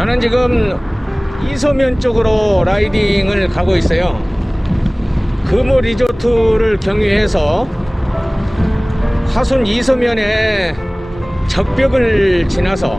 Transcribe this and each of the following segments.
저는 지금 이서면 쪽으로 라이딩을 가고 있어요. 금호 리조트를 경유해서 화순 이서면에 적벽을 지나서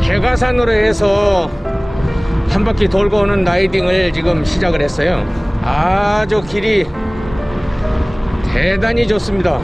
개가산으로 해서 한 바퀴 돌고 오는 라이딩을 지금 시작을 했어요. 아주 길이 대단히 좋습니다.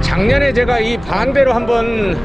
작년에 제가 이 반대로 한번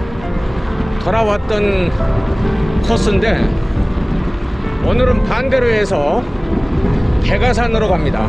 돌아왔던 코스인데 오늘은 반대로 해서 개가산으로 갑니다.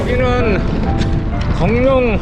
여기는 공룡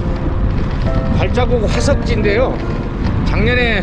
발자국 화석지인데요. 작년에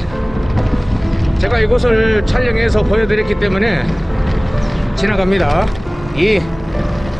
제가 이곳을 촬영해서 보여드렸기 때문에 지나갑니다. 이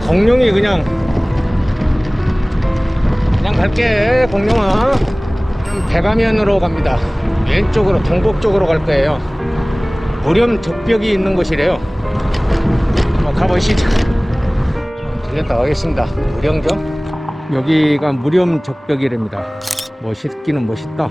공룡이 그냥 갈게 공룡아 백화면으로 갑니다. 왼쪽으로 동북 쪽으로 갈 거예요. 무렴 적벽이 있는 곳이래요. 한번 가보시죠. 들렸다 가겠습니다. 무령정. 여기가 무렴 적벽이랍니다. 멋있기는 멋있다.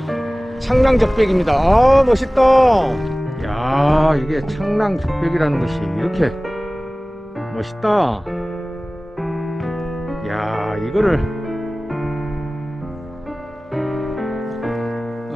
창랑 적벽입니다. 아 멋있다. 야 이게 창랑 적벽이라는 것이 이렇게 멋있다. 야 이거를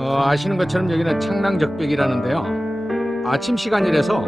어, 아시는 것처럼 여기는 창랑 적벽이라는데요. 아침 시간이라서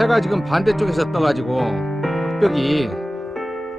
해가 지금 반대쪽에서 떠가지고 흑벽이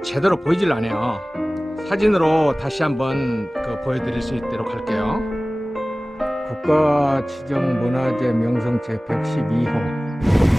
제대로 보이질 않아요. 사진으로 다시 한번 그 보여드릴 수 있도록 할게요. 국가 지정 문화재 명성 제 112호.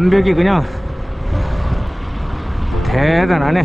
암벽이 그냥 대단하네.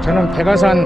저는 백아산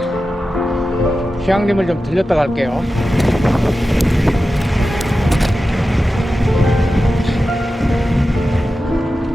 휴양림을 좀 들렸다 갈게요.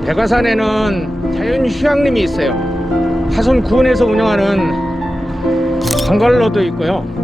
백아산에는 자연 휴양림이 있어요. 화순 구원에서 운영하는 방갈로도 있고요.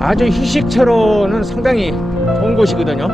아주 휴식처로는 상당히 좋은 곳이거든요.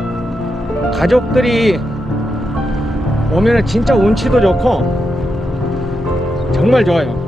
가족들이 오면은 진짜 운치도 좋고 정말 좋아요.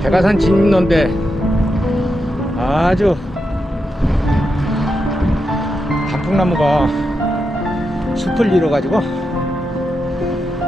백아산 진입로인데 아주 단풍나무가 숲을 이뤄가지고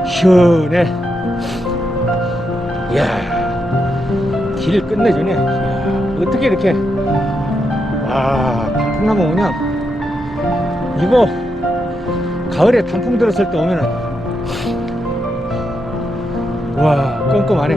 시원해. 이야. 길 끝내주네. 어떻게 이렇게 와 단풍나무 그냥 이거 가을에 단풍 들었을 때 오면은 와 꼼꼼하네.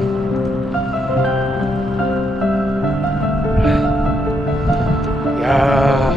야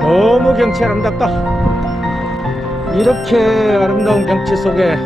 너무 경치 아름답다. 이렇게 아름다운 경치 속에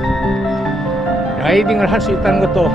라이딩을 할 수 있다는 것도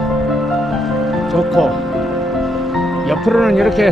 좋고 옆으로는 이렇게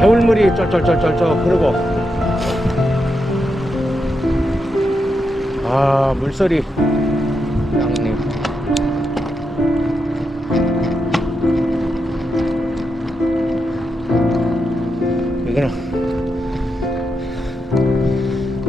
겨울물이 쫄쫄쫄쫄쫄 흐르고 아 물소리 양님 여기는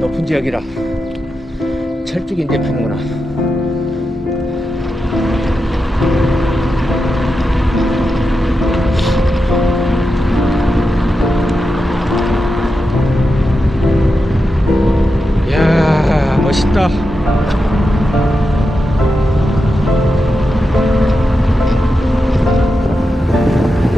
높은 지역이라 철쭉이 이제 피는구나 멋있다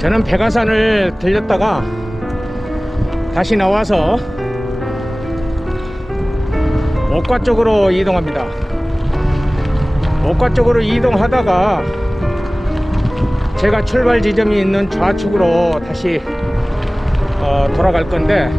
저는 백아산을 들렸다가 다시 나와서 옥과 쪽으로 이동합니다. 옥과 쪽으로 이동하다가 제가 출발 지점이 있는 좌측으로 다시 어, 돌아갈 건데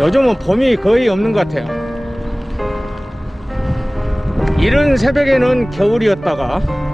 요즘은 봄이 거의 없는 것 같아요. 이른 새벽에는 겨울이었다가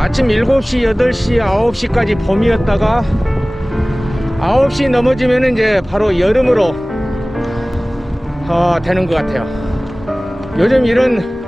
아침 7시, 8시, 9시까지 봄이었다가 9시 넘어지면 이제 바로 여름으로 어, 되는 것 같아요. 요즘 이런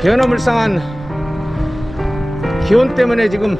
변화물상한 기온 때문에 지금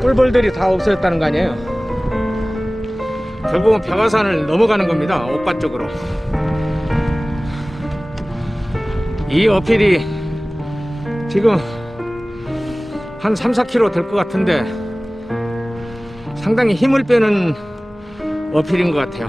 꿀벌들이 다 없어졌다는 거 아니에요? 결국은 백화산을 넘어가는 겁니다. 옥과 쪽으로. 이 어필이 지금 한 3, 4km 될것 같은데 상당히 힘을 빼는 어필인 것 같아요.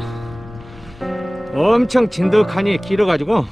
엄청 진득하니 길어가지고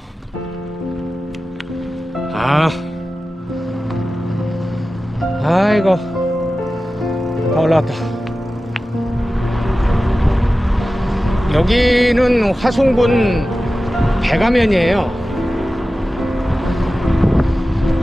아 아이고 다 올라왔다. 여기는 화순군 배가면이에요.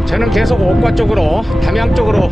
저는 계속 옥과 쪽으로 담양 쪽으로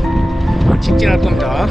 직진할 겁니다.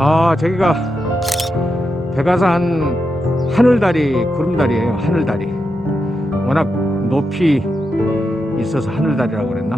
아 저기가 백아산 하늘다리 구름다리예요 하늘다리. 워낙 높이 있어서 하늘다리라고 그랬나?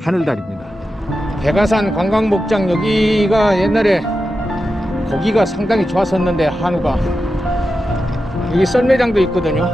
하늘다리입니다. 백아산 관광목장 여기가 옛날에 고기가 상당히 좋았었는데 한우가. 여기 썰매장도 있거든요.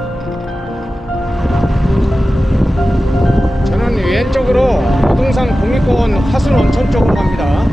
저는 왼쪽으로 부동산 국립공원 화순 온천 쪽으로 갑니다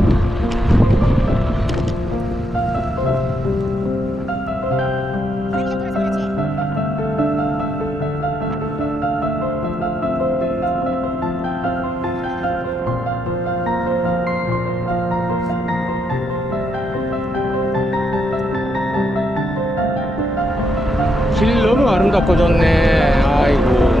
길 너무 아름답고 좋네. 아이고.